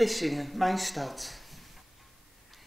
Vlissingen, mijn stad.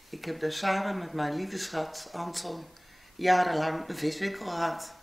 Ik heb daar samen met mijn lieve schat Anton jarenlang een viswinkel gehad.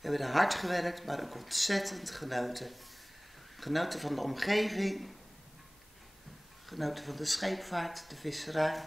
We hebben er hard gewerkt, maar ook ontzettend genoten. Genoten van de omgeving, genoten van de scheepvaart, de visserij.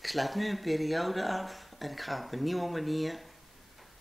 Ik sluit nu een periode af en ik ga op een nieuwe manier,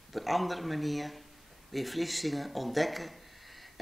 op een andere manier, weer Vlissingen ontdekken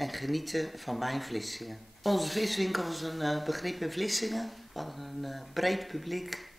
en genieten van mijn Vlissingen. Onze viswinkel is een uh, begrip in Vlissingen. We hadden een uh, breed publiek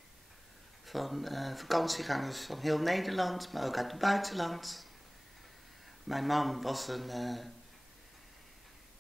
van uh, vakantiegangers van heel Nederland, maar ook uit het buitenland. Mijn man was een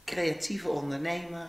creatieve ondernemer.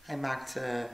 Hij maakte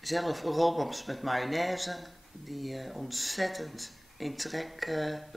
zelf rolmops met mayonaise, die ontzettend in trek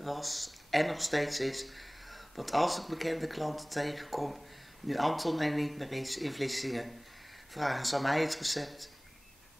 was en nog steeds is. Want als ik bekende klanten tegenkom, nu Anton er niet meer is in Vlissingen, vragen ze mij het recept.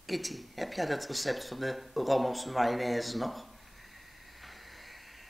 Kitty, heb jij dat recept van de rommels mayonaise nog?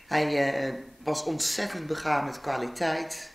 Hij uh, was ontzettend begaan met kwaliteit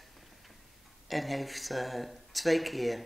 en heeft uh, twee keer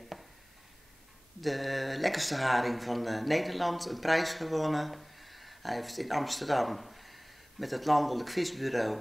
de lekkerste haring van uh, Nederland een prijs gewonnen. Hij heeft in Amsterdam met het Landelijk Visbureau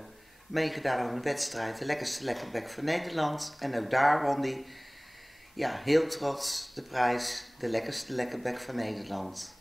meegedaan aan een wedstrijd, de lekkerste lekkerbek van Nederland. En ook daar won hij ja, heel trots de prijs, de lekkerste lekkerbek van Nederland.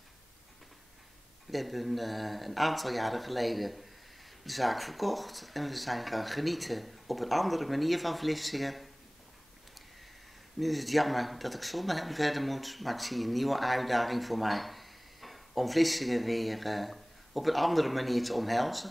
We hebben uh, een aantal jaren geleden de zaak verkocht en we zijn gaan genieten op een andere manier van Vlissingen. Nu is het jammer dat ik zonder hem verder moet, maar ik zie een nieuwe uitdaging voor mij om Vlissingen weer uh, op een andere manier te omhelzen.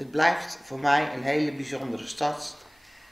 Het blijft voor mij een hele bijzondere stad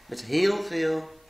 met heel veel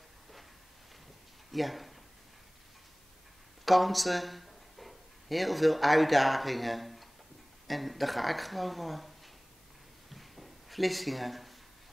ja, kansen, heel veel uitdagingen. En daar ga ik gewoon voor. Vlissingen,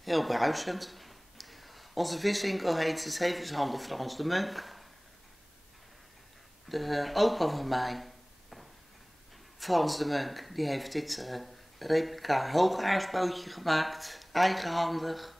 heel bruisend. Onze viswinkel heet de Zevenshandel Frans de Munk. De opa van mij, Frans de Munk, die heeft dit uh, replica hoogaarsbootje gemaakt, eigenhandig,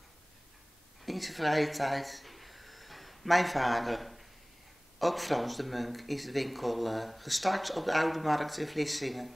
in zijn vrije tijd. Mijn vader, ook Frans de Munk, is de winkel uh, gestart op de Oude Markt in Vlissingen.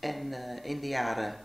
En uh, in de jaren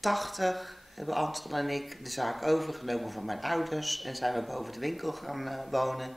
80 hebben Anton en ik de zaak overgenomen van mijn ouders en zijn we boven de winkel gaan uh, wonen.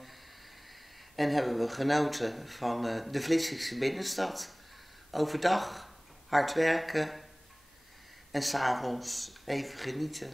En hebben we genoten van de Vlissingse binnenstad. Overdag hard werken en s'avonds even genieten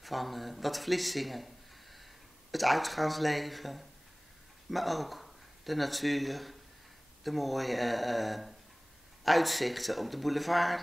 van uh, wat Vlissingen, het uitgaansleven, maar ook de natuur, de mooie uh, uitzichten op de boulevard.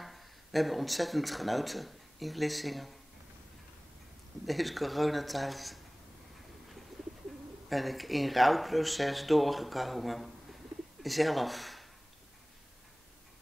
We hebben ontzettend genoten in Vlissingen. Deze coronatijd ben ik in rouwproces doorgekomen. Zelf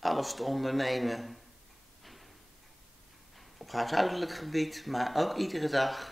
alles te ondernemen. Op huishoudelijk gebied, maar ook iedere dag.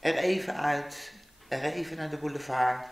Er even uit, er even naar de boulevard,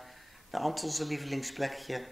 naar Antonse lievelingsplekje.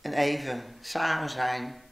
En even samen zijn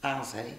aan zee.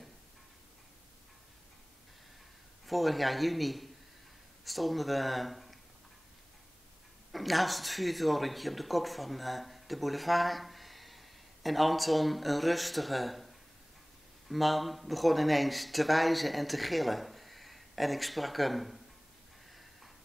Vorig jaar juni stonden we naast het vuurtorentje op de kop van uh, de boulevard en Anton, een rustige man, begon ineens te wijzen en te gillen. En ik sprak hem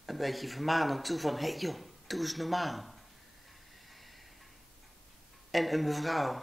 een beetje vermanend toe van, hé joh, doe eens normaal. En een mevrouw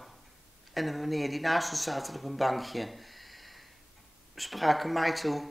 en een meneer die naast ons zaten op een bankje, spraken mij toe,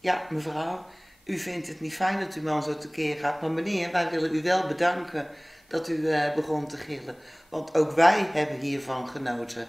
ja mevrouw, u vindt het niet fijn dat uw man zo tekeer gaat, maar meneer, wij willen u wel bedanken dat u uh, begon te gillen. Want ook wij hebben hiervan genoten.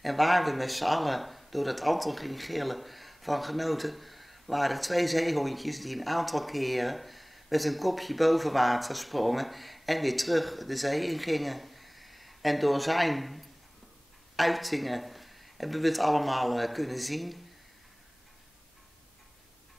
En waar we met z'n allen, doordat Anton ging gillen, van genoten, waren twee zeehondjes die een aantal keren met een kopje boven water sprongen en weer terug de zee in gingen. En door zijn uitingen hebben we het allemaal uh, kunnen zien.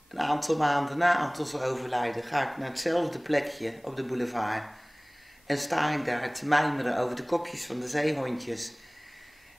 Een aantal maanden na Antons overlijden ga ik naar hetzelfde plekje op de boulevard. En sta ik daar te mijmeren over de kopjes van de zeehondjes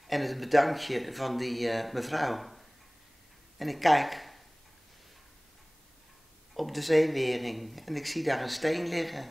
en het bedankje van die uh, mevrouw. En ik kijk op de zeewering en ik zie daar een steen liggen.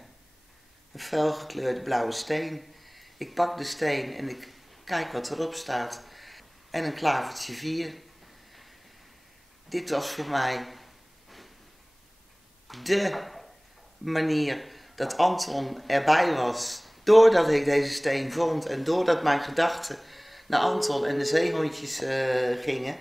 Een felgekleurde blauwe steen. Ik pak de steen en ik kijk wat erop staat. En een klavertje vier. Dit was voor mij de manier dat Anton erbij was. Doordat ik deze steen vond en doordat mijn gedachten naar Anton en de zeehondjes uh, gingen,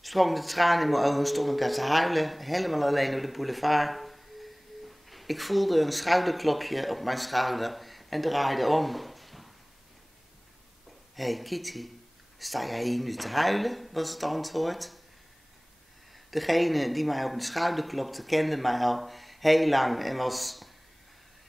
sprong de traan in mijn ogen, stond ik daar te huilen, helemaal alleen op de boulevard. Ik voelde een schouderklopje op mijn schouder en draaide om. Hé hey Kitty, sta jij hier nu te huilen? was het antwoord. Degene die mij op de schouder klopte kende mij al heel lang en was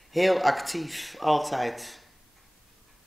heel actief, altijd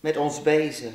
met ons bezig.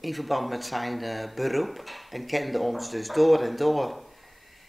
In verband met zijn uh, beroep en kende ons dus door en door.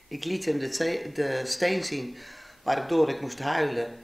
Ik liet hem de, de steen zien waardoor ik moest huilen.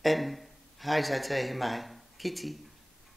En hij zei tegen mij: Kitty,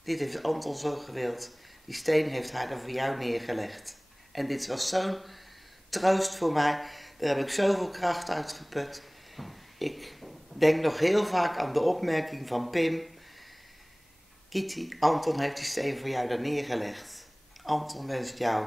dit heeft Anton zo gewild. Die steen heeft hij er voor jou neergelegd. En dit was zo'n troost voor mij. Daar heb ik zoveel kracht uit geput. Ik denk nog heel vaak aan de opmerking van Pim. Kitty, Anton heeft die steen voor jou daar neergelegd. Anton wenst jou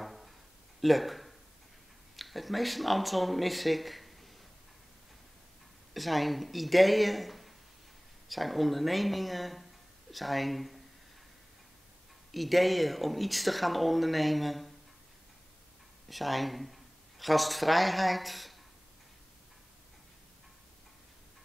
luk. Het meest van Anton mis ik zijn ideeën, zijn ondernemingen, zijn ideeën om iets te gaan ondernemen, zijn gastvrijheid,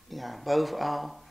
ja, bovenal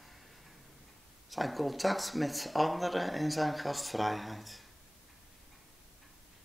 zijn contact met anderen en zijn gastvrijheid.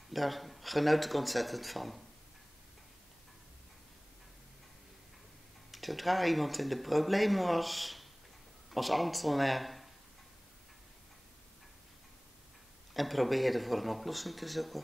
Daar genoot ik ontzettend van. Zodra iemand in de problemen was, was Anton er en probeerde voor een oplossing te zoeken.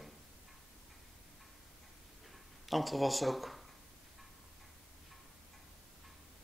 Anton was ook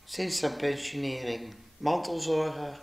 sinds zijn pensionering mantelzorger.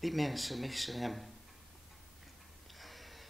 Die mensen missen hem.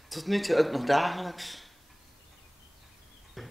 Tot nu toe ook nog dagelijks.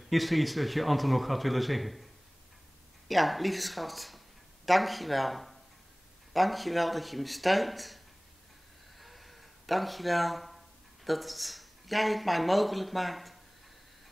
Is er iets dat je Anton nog had willen zeggen? Ja, lieve schat, dank je wel. Dank je wel dat je me steunt. Dank je wel dat jij het mij mogelijk maakt.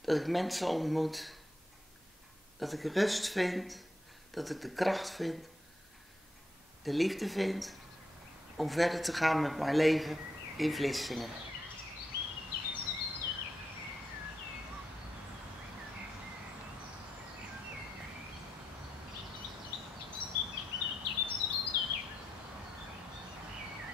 Dat ik mensen ontmoet. Dat ik rust vind. Dat ik de kracht vind. De liefde vind. Om verder te gaan met mijn leven in Vlissingen.